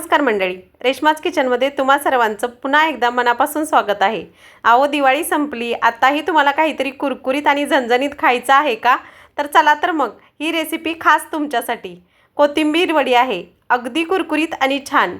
नमस्कार मंडळी. रेश्माज किचनमध्ये तुम्हा सर्वांचं पुन्हा एकदा मनापासून स्वागत आहे. अहो दिवाळी संपली. आताही तुम्हाला काहीतरी कुरकुरीत आणि झणझणीत खायचं आहे का? तर चला तर मग ही रेसिपी खास तुमच्यासाठी. कोथिंबीर वडी आहे. अगदी कुरकुरीत आणि छान.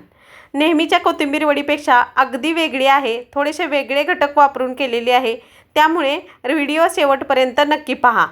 नेहमीच्या कोथिंबीर वडीपेक्षा अगदी वेगळी आहे. थोडेसे वेगळे घटक वापरून केलेली आहे. त्यामुळे व्हिडिओ शेवटपर्यंत नक्की पहा.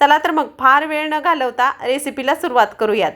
चला तर मग फार वेळ न घालवता रेसिपीला सुरुवात करूयात.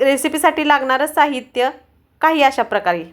रेसिपीसाठी लागणारं साहित्य काही अशा प्रकारे.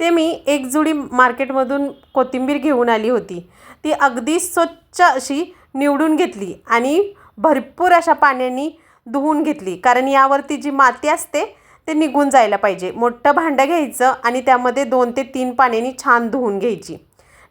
ते मी एक जुडी मार्केटमधून कोथिंबीर घेऊन आली होती. ती अगदी स्वच्छ अशी निवडून घेतली आणि भरपूर अशा पाण्याने धुवून घेतली. कारण यावरती जी माती असते ते निघून जायला पाहिजे. मोठं भांडं घ्यायचं आणि त्यामध्ये दोन ते तीन पाण्याने छान धुवून घ्यायची.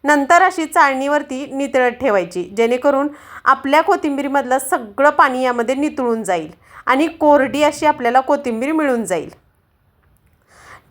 नंतर अशी चाळणीवरती नितळत ठेवायची जेणेकरून आपल्या कोथिंबीरमधलं सगळं पाणी यामध्ये नितळून जाईल आणि कोरडी अशी आपल्याला कोथिंबीर मिळून जाईल.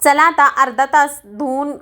चला आता अर्धा तास धुवून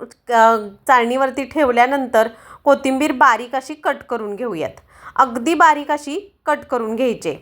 चाळणीवरती ठेवल्यानंतर कोथिंबीर बारीक अशी कट करून घेऊयात. अगदी बारीक अशी कट करून घ्यायचे.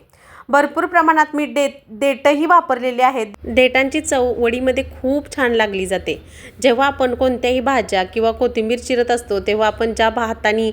भरपूर प्रमाणात मी डेट देटही वापरलेले आहेत. देटांची चव वडीमध्ये खूप छान लागली जाते. जेव्हा आपण कोणत्याही भाज्या किंवा कोथिंबीर चिरत असतो तेव्हा आपण ज्या हाताने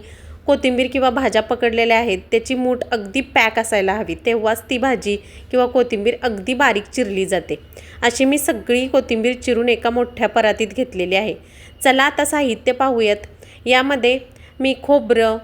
कोथिंबीर किंवा भाज्या पकडलेल्या आहेत त्याची मूठ अगदी पॅक असायला हवी तेव्हाच ती भाजी किंवा कोथिंबीर अगदी बारीक चिरली जाते. अशी मी सगळी कोथिंबीर चिरून एका मोठ्या परातीत घेतलेली आहे. चला आता साहित्य पाहूयात. यामध्ये मी खोबरं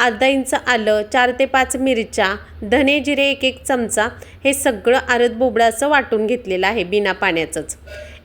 अर्धा इंच आलं चार ते पाच मिरच्या धने जिरे एक एक चमचा हे सगळं आरत बोबडाचं वाटून घेतलेलं आहे बिना पाण्याचंच.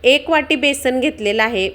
एक वाटी बेसन घेतलेलं आहे.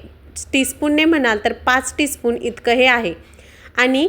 टीस्पूनने म्हणाल तर पाच टीस्पून इतकं हे आहे. आणि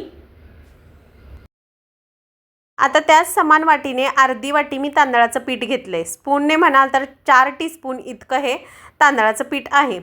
आता त्याच समान वाटीने अर्धी वाटी मी तांदळाचं पीठ घेतलं आहे स्पूनने म्हणाल तर चार टीस्पून इतकं हे तांदळाचं पीठ आहे.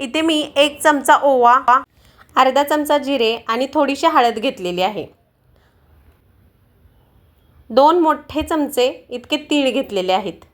इथे मी एक चमचा ओवा अर्धा चमचा जिरे आणि थोडीशी हळद घेतलेली आहे. दोन मोठे चमचे इतके तीळ घेतलेले आहेत.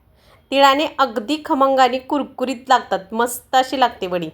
तिळाने अगदी खमंगाने कुरकुरीत लागतात. मस्त अशी लागते वडी.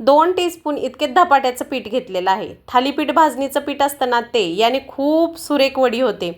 दोन टीस्पून इतके धपाट्याचं पीठ घेतलेलं आहे. थालीपीठ भाजणीचं पीठ असतं ना ते याने खूप सुरेख वडी होते.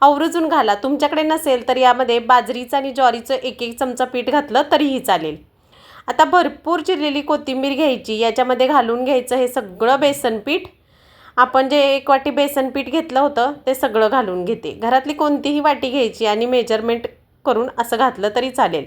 आवर्जून घाला तुमच्याकडे नसेल तर यामध्ये बाजरीचं आणि ज्वारीचं एक एक चमचा पीठ घातलं तरीही चालेल. आता भरपूर चिरलेली कोथिंबीर घ्यायची याच्यामध्ये घालून घ्यायचं हे सगळं बेसन पीठ. आपण जे एक वाटी बेसन पीठ घेतलं होतं ते सगळं घालून घेते. घरातली कोणतीही वाटी घ्यायची आणि मेजरमेंट करून असं घातलं तरी चालेल.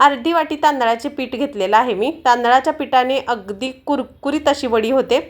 अर्धी वाटी तांदळाचे पीठ घेतलेलं आहे मी. तांदळाच्या पिठाने अगदी कुरकुरीत अशी वडी होते.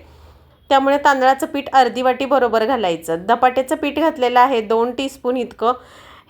त्यामुळे तांदळाचं पीठ अर्धी वाटी बरोबर घालायचं. धपाट्याचं पीठ घातलेलं आहे दोन टीस्पून इतकं.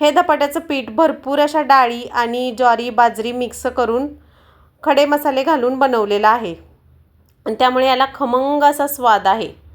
हे धपाट्याचं पीठ भरपूर अशा डाळी आणि ज्वारी बाजरी मिक्स करून खडे मसाले घालून बनवलेला आहे. आणि त्यामुळे याला खमंग असा स्वाद आहे.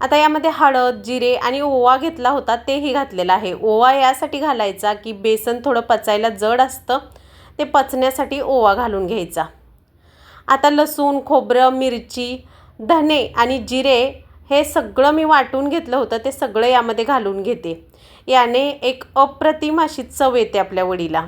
आता यामध्ये हळद जिरे आणि ओवा घेतला होता तेही घातलेला आहे. ओवा यासाठी घालायचा की बेसन थोडं पचायला जड असतं ते पचण्यासाठी ओवा घालून घ्यायचा. आता लसूण खोबरं मिरची धने आणि जिरे हे सगळं मी वाटून घेतलं होतं ते सगळं यामध्ये घालून घेते. याने एक अप्रतिम अशी चव येते आपल्या वडीला.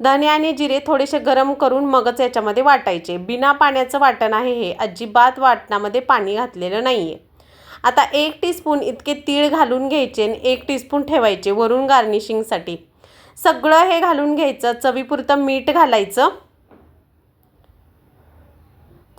धने आणि जिरे थोडेसे गरम करून मगच याच्यामध्ये वाटायचे. बिना पाण्याचं वाटण आहे हे. अजिबात वाटणामध्ये पाणी घातलेलं नाही आहे आता एक टीस्पून इतके तीळ घालून घ्यायचे आणि एक टीस्पून ठेवायचे वरून गार्निशिंगसाठी सगळं हे घालून घ्यायचं. चवीपुरतं मीठ घालायचं.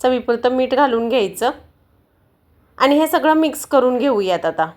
चवीपुरतं मीठ घालून घ्यायचं. आणि हे सगळं मिक्स करून घेऊयात आता.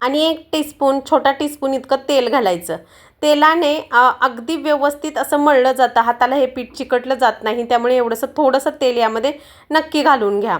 आणि एक टीस्पून छोटा टीस्पून इतकं तेल घालायचं. तेलाने अगदी व्यवस्थित असं मळलं जातं. हाताला हे पीठ चिकटलं जात नाही. त्यामुळे एवढंसं थोडंसं तेल यामध्ये नक्की घालून घ्या.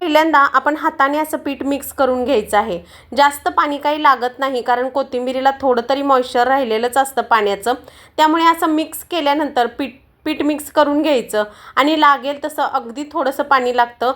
पहिल्यांदा आपण हाताने असं पीठ मिक्स करून घ्यायचं आहे. जास्त पाणी काही लागत नाही कारण कोथिंबिरीला थोडं तरी मॉइश्चर राहिलेलंच असतं पाण्याचं. त्यामुळे असं मिक्स केल्यानंतर पीठ पीठ मिक्स करून घ्यायचं. आणि लागेल तसं अगदी थोडंसं पाणी लागतं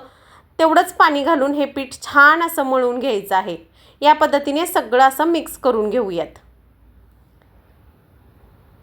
तेवढंच पाणी घालून हे पीठ छान असं मळून घ्यायचं आहे. या पद्धतीने सगळं असं मिक्स करून घेऊयात.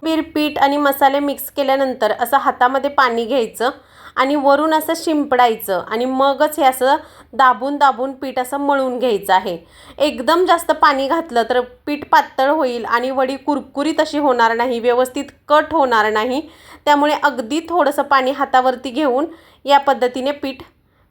कोथिंबीर पीठ आणि मसाले मिक्स केल्यानंतर असं हातामध्ये पाणी घ्यायचं आणि वरून असं शिंपडायचं आणि मगच हे असं दाबून दाबून पीठ असं मळून घ्यायचं आहे. एकदम जास्त पाणी घातलं तर पीठ पातळ होईल आणि वडी कुरकुरीत अशी होणार नाही व्यवस्थित कट होणार नाही. त्यामुळे अगदी थोडंसं पाणी हातावरती घेऊन या पद्धतीने पीठ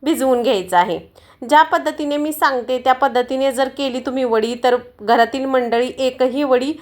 भिजवून घ्यायचं आहे. ज्या पद्धतीने मी सांगते त्या पद्धतीने जर केली तुम्ही वडी तर घरातील मंडळी एकही वडी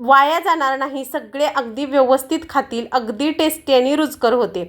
वाया जाणार नाही सगळे अगदी व्यवस्थित खातील अगदी टेस्टी आणि रुचकर होते.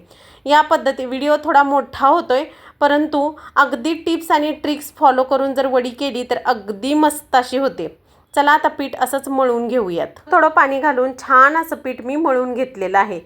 या पद्धती व्हिडिओ थोडा मोठा होतो आहे परंतु अगदी टिप्स आणि ट्रिक्स फॉलो करून जर वडी केली तर अगदी मस्त अशी होते. चला आता पीठ असंच मळून घेऊयात. थोडं पाणी घालून छान असं पीठ मी मळून घेतलेलं आहे.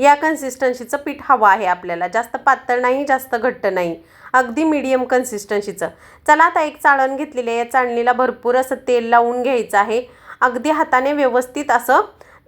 या कन्सिस्टन्सीचं पीठ हवं आहे आपल्याला. जास्त पातळ नाही जास्त घट्ट नाही. अगदी मीडियम कन्सिस्टन्सीचं चला आता एक चाळण घेतलेली आहे. या चाळणीला भरपूर असं तेल लावून घ्यायचं आहे. अगदी हाताने व्यवस्थित असं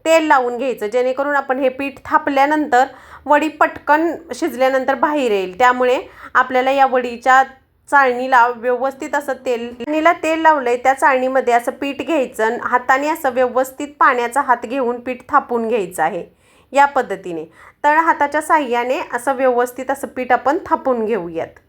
तेल लावून घ्यायचं. जेणेकरून आपण हे पीठ थापल्यानंतर वडी पटकन शिजल्यानंतर बाहेर येईल. त्यामुळे आपल्याला या वडीच्या चाळणीला व्यवस्थित असं तेल चाळणीला तेल लावलंय. त्या चाळणीमध्ये असं पीठ घ्यायचं आणि हाताने असं व्यवस्थित पाण्याचा हात घेऊन पीठ थापून घ्यायचं आहे. या पद्धतीने. तळ हाताच्या साह्याने असं व्यवस्थित असं पीठ आपण थापून घेऊयात.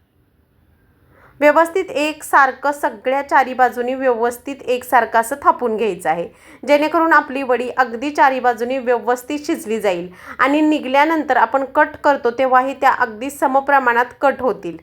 व्यवस्थित एकसारखं सगळ्या चारी बाजूनी व्यवस्थित एकसारखं असं थापून घ्यायचं आहे. जेणेकरून आपली वडी अगदी चारी बाजूनी व्यवस्थित शिजली जाईल आणि निघल्यानंतर आपण कट करतो तेव्हाही त्या अगदी समप्रमाणात कट होतील.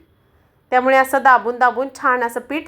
त्यामुळे असं दाबून दाबून छान असं पीठ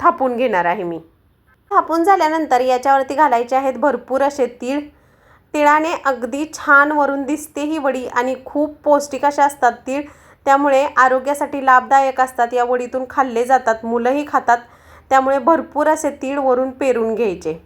थापून घेणार आहे मी. थापून झाल्यानंतर याच्यावरती घालायचे आहेत भरपूर असे तीळ. तिळाने अगदी छान वरून दिसते ही वडी आणि खूप पौष्टिक अशा असतात तीळ. त्यामुळे आरोग्यासाठी लाभदायक असतात. या वडीतून खाल्ले जातात मुलंही खातात. त्यामुळे भरपूर असे तीळ वरून पेरून घ्यायचे.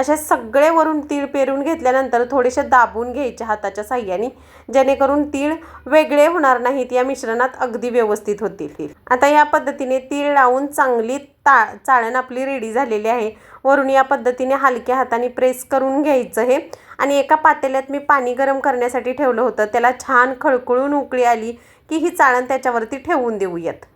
असे सगळे वरून तीळ पेरून घेतल्यानंतर थोडेसे दाबून घ्यायचे हाताच्या साह्याने जेणेकरून तीळ वेगळे होणार नाहीत या मिश्रणात अगदी व्यवस्थित होतील. आता या पद्धतीने तीळ लावून चांगली ता चाळण आपली रेडी झालेली आहे. वरून या पद्धतीने हलक्या हाताने प्रेस करून घ्यायचं हे. आणि एका पातेल्यात मी पाणी गरम करण्यासाठी ठेवलं होतं. त्याला छान खळखळून उकळी आली की ही चाळण त्याच्यावरती ठेवून देऊयात.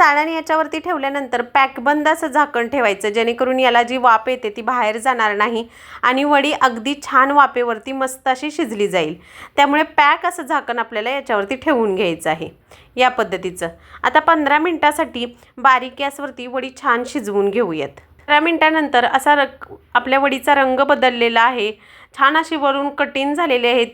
चाळण याच्यावरती ठेवल्यानंतर पॅकबंद असं झाकण ठेवायचं जेणेकरून याला जी वाफ येते ती बाहेर जाणार नाही आणि वडी अगदी छान वाफेवरती मस्त अशी शिजली जाईल. त्यामुळे पॅक असं झाकण आपल्याला याच्यावरती ठेवून घ्यायचं आहे. या पद्धतीचं. आता पंधरा मिनटासाठी बारीक गॅसवरती वडी छान शिजवून घेऊयात. पंधरा मिनटानंतर असा रक आपल्या वडीचा रंग बदललेला आहे. छान अशी वरून कठीण झालेली आहे.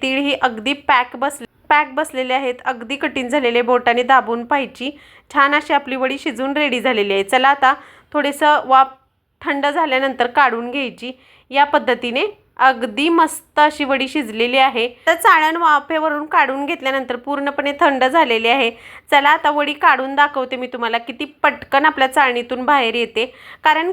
तीळ ही अगदी पॅक बसली पॅक बसलेले आहेत. अगदी कठीण झालेले बोटाने दाबून पाहिजे छान अशी आपली वडी शिजून रेडी झालेली आहे. चला आता थोडंसं वाफ थंड झाल्यानंतर काढून घ्यायची. या पद्धतीने अगदी मस्त अशी वडी शिजलेली आहे. तर चाळण वाफेवरून काढून घेतल्यानंतर पूर्णपणे थंड झालेली आहे. चला आता वडी काढून दाखवते मी तुम्हाला किती पटकन आपल्या चाळणीतून बाहेर येते. कारण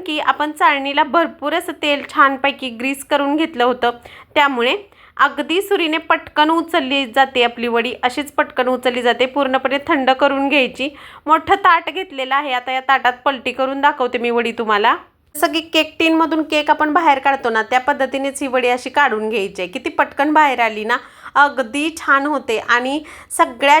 की आपण चाळणीला भरपूर असं तेल छानपैकी ग्रीस करून घेतलं होतं. त्यामुळे अगदी सुरीने पटकन उचलली जाते आपली वडी. अशीच पटकन उचलली जाते. पूर्णपणे थंड करून घ्यायची. मोठं ताट घेतलेलं आहे. आता या ताटात पलटी करून दाखवते मी वडी तुम्हाला. जसं की केक टीनमधून केक आपण बाहेर काढतो ना त्या पद्धतीनेच ही वडी अशी काढून घ्यायची आहे. किती पटकन बाहेर आली ना अगदी छान होते. आणि सगळ्या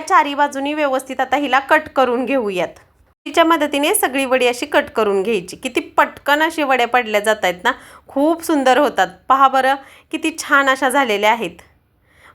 चारी बाजूनी व्यवस्थित आता हिला कट करून घेऊयात. तिच्या मदतीने सगळी वडी अशी कट करून घ्यायची. किती पटकन अशी वड्या पडल्या जात आहेत ना. खूप सुंदर होतात. पहा बरं किती छान अशा झालेल्या आहेत.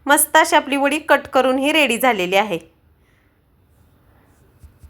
मस्त अशी आपली वडी कट करून ही रेडी झालेली आहे.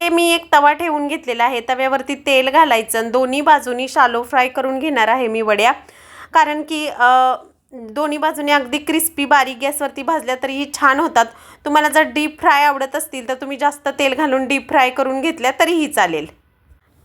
हे मी एक तवा ठेवून घेतलेला आहे. तव्यावरती तेल घालायचं आणि दोन्ही बाजूनी शालो फ्राय करून घेणार आहे मी वड्या. कारण की दोन्ही बाजूने अगदी क्रिस्पी बारीक गॅसवरती भाजल्या तरीही छान होतात. तुम्हाला जर डीप फ्राय आवडत असतील तर तुम्ही जास्त तेल घालून डीप फ्राय करून घेतल्या तरीही चालेल.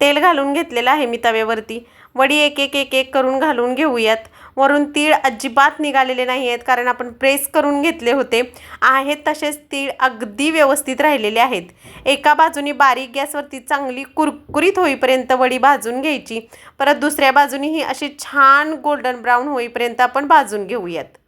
तेल घालून घेतलेलं आहे मी तव्यावरती. वडी एक एक एक एक करून घालून घेऊयात. वरून तीळ अजिबात निघालेले नाही आहेत कारण आपण प्रेस करून घेतले होते. आहेत तसेच तीळ अगदी व्यवस्थित राहिलेले आहेत. एका बाजूने बारीक गॅसवरती चांगली कुरकुरीत होईपर्यंत वडी भाजून घ्यायची. परत दुसऱ्या बाजूने ही अशी छान गोल्डन ब्राऊन होईपर्यंत आपण भाजून घेऊयात.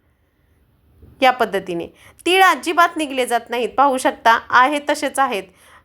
या पद्धतीने. तीळ अजिबात निघले जात नाहीत पाहू शकता. आहे तसेच आहेत.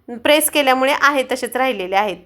प्रेस केल्यामुळे आहे तसेच राहिलेले आहेत.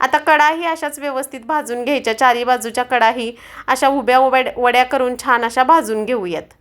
आता कडाही अशाच व्यवस्थित भाजून घ्यायच्या. चारी बाजूच्या कडाही अशा उभ्या उभ्या वड्या करून छान अशा भाजून घेऊयात.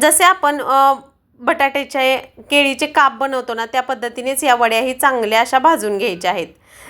जसे आपण बटाट्याचे केळीचे काप बनवतो ना त्या पद्धतीनेच या वड्याही चांगल्या अशा भाजून घ्यायच्या आहेत.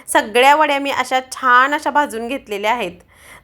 सगळ्या वड्या मी अशा छान अशा भाजून घेतलेल्या आहेत.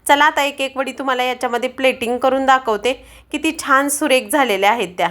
चला आता एक एक वडी तुम्हाला याच्यामध्ये प्लेटिंग करून दाखवते. किती छान सुरेख झालेल्या आहेत त्या.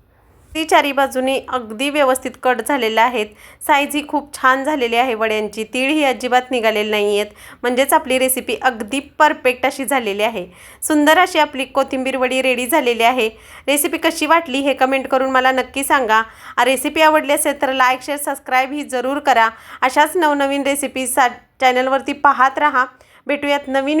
ती चारी बाजूनी अगदी व्यवस्थित कट झालेल्या आहेत. साईज ही खूप छान झालेली आहे वड्यांची. तीळ ही अजिबात निघालेली नाही आहेत म्हणजेच आपली रेसिपी अगदी परफेक्ट अशी झालेली आहे. सुंदर अशी आपली कोथिंबीर वडी रेडी झालेली आहे. रेसिपी कशी वाटली हे कमेंट करून मला नक्की सांगा. रेसिपी आवडली असेल तर लाईक शेअर सबस्क्राईब ही जरूर करा. अशाच नवनवीन रेसिपी सा चॅनलवरती पाहत राहा. भेटूयात नवीन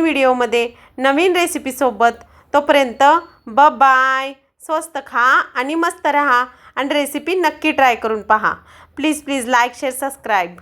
व्हिडिओमध्ये नवीन रेसिपीसोबत तोपर्यंत ब बाय स्वस्त खा आणि मस्त रहा. आणि रेसिपी नक्की ट्राय करून पहा. Please please like share subscribe